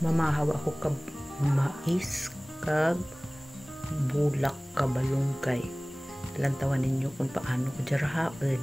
mamahaw ako kag mais kag bulak kabalungkay lantawan ninyo kung paano ko jarahaon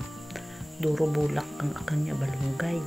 duro bulak ang akanya balunggay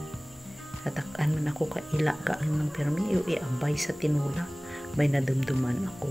katakan man ako ka ila ka ang ng pirmi iabay sa tinula may nadumduman ako.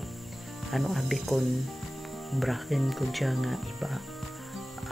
Ano abi kon braken ko dyan nga iba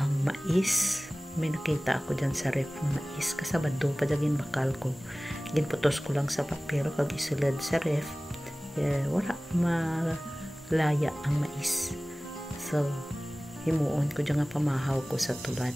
ang mais may nakita ako dyan sa ref ng mais kasabado pa dyan bakal ko ginputos ko lang sa papero kag isulad sa ref eh, wala malaya ang mais so himuon ko dyan nga pamahaw ko sa tulad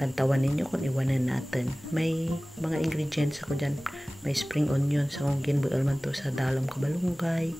Lantawan ninyo kung iwanan natin. May mga ingredients ako dyan. May spring onion sa kong ginbuil man to sa dalom kabalunggay.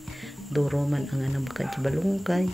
Duro man ang anang bakad balunggay.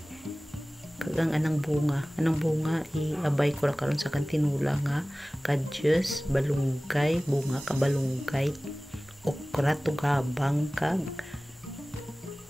Kagang anang bunga. Anang bunga, iabay ko ra karon sa kantinula nga. Kadyos, balunggay, bunga kabalunggay. Okra, tugabang, kag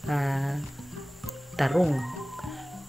uh, tarong.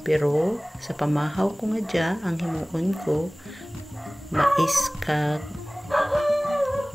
Pero sa pamahaw ko nga dya, ang himuon ko, mais ka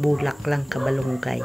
bulak lang kabalunggay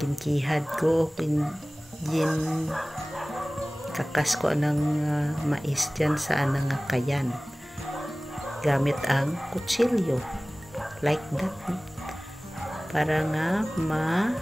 kinkihad ko kin yin kakas ko ng uh, mais dyan sa anang kayan gamit ang kutsilyo. Like that. Para nga ma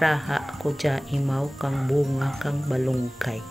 raha ko dya imaw kang bunga kang balungkay.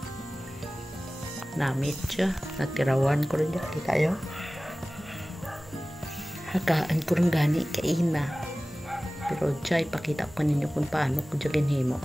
Namit siya natirawan ko rin dyan. Di tayo hagaan ko rin gani kaina pero dyan ipakita ko ninyo kung paano ko dyan ginhimo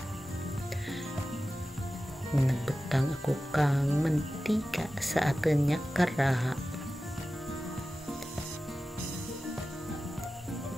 nagbutang ako kang mantika sa atin niya karaha.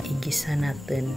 Igisa natin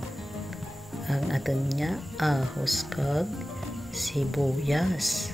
ang atin niya ahos kag sibuyas.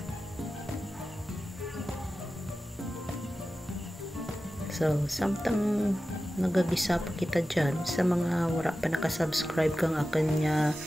So samtang nagagisa pa kita dyan sa mga wala pa nakasubscribe kang akin niya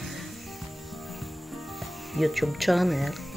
YouTube channel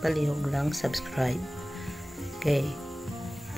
palihog lang subscribe. Okay.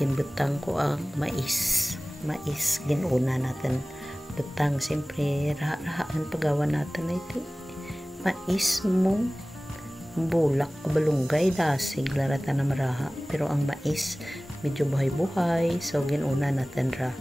Ginbutang ko ang mais. Mais ginuna natin. Butang siyempre raha-rahaan pagawa natin na ito. Mais mo bulak balunggay dasig larata na maraha. Pero ang mais medyo buhay-buhay. So ginuna natin ra.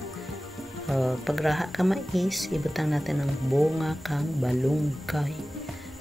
Uh, pagraha ka mais ibutang natin ang bunga kang balunggay.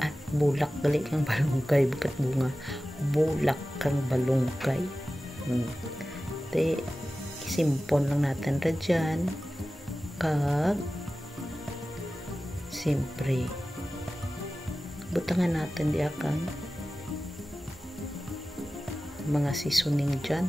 At bulak gali kang balunggay bukat bunga bulak kang balunggay hmm. te isimpon lang natin ra dyan. Kag siyempre butangan natin di akan mga seasoning dyan.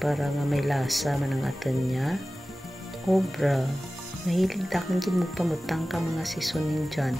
Para nga may lasa man ang atin niya. Obra mahilig dakan din magpamutang ka mga seasoning dyan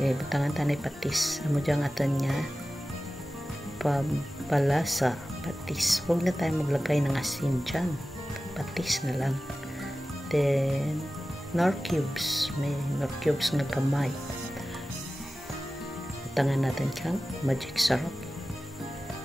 eh butangan tanay patis. Amo dyan atin niya. Palasa patis. Huwag na tayo maglagay ng asin dyan. Patis na lang. Then nor cubes. May nor cubes na kamay. Butangan natin kang magic syrup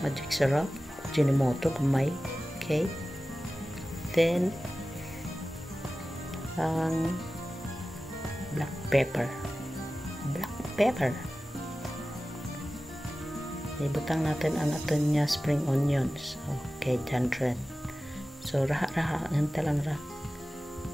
magic syrup Jinimoto kamay. Okay. Then, ang black pepper. Black pepper. Ibutang natin ang atin niya spring onions. Okay, dyan rin. So, raha-raha. Nganta lang ra.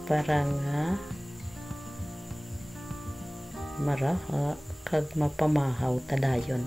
Para nga maraha kag mapamahaw tadayon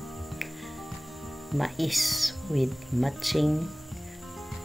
mais with matching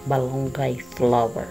balonggay flour.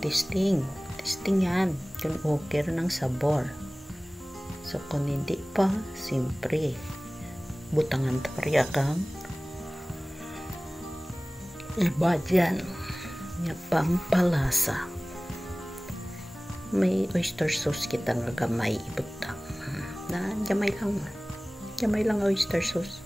Testing. Testing yan. Kung okay ng sabor. So, kung hindi pa, simpre, butangan taparya kang iba dyan. Nga pampalasa. May oyster sauce kita nga gamay ibutang. Na, gamay lang. Gamay lang oyster sauce.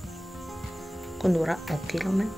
Kunura, okay lang man.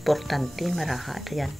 Importante, maraha yan.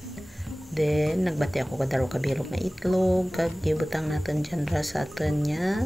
Then, nagbati ako kadaro kabilog na itlog. Kag, ibutang natin dyan ra sa atin niya.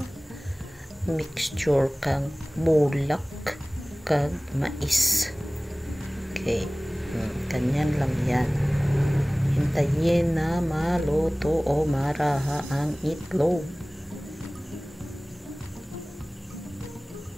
Mixture kang bulak kag mais. Okay. Hmm, ganyan lang yan. hintayin na maluto o maraha ang itlog.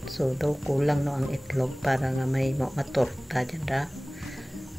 So, daw kulang no ang itlog para nga may mo matorta dyan ra.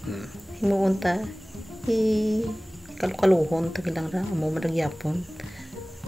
Hmm. Himuunta, i kalukaluhon tagilang ra amo madagyapon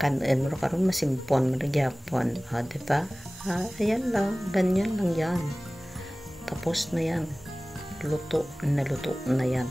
kanon mo karon masimpon madagyapon o ah, di ba? Ah, ayan lang ganyan lang yan. Tapos na yan. Luto na luto na yan.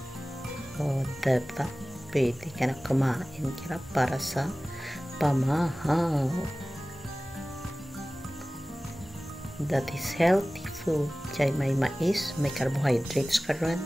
O di ba? Pwede ka na kumain kira para sa pamahaw. That is healthy food. Kay may mais may carbohydrates karon.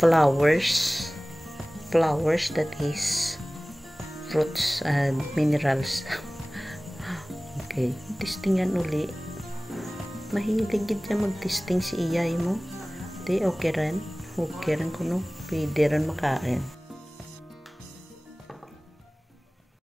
Flowers flowers that is fruits and minerals. Okay testingan uli. Mahilig gid siya mag-testing si iyay mo. Di okay rin. Okay rin kuno pwede rin makain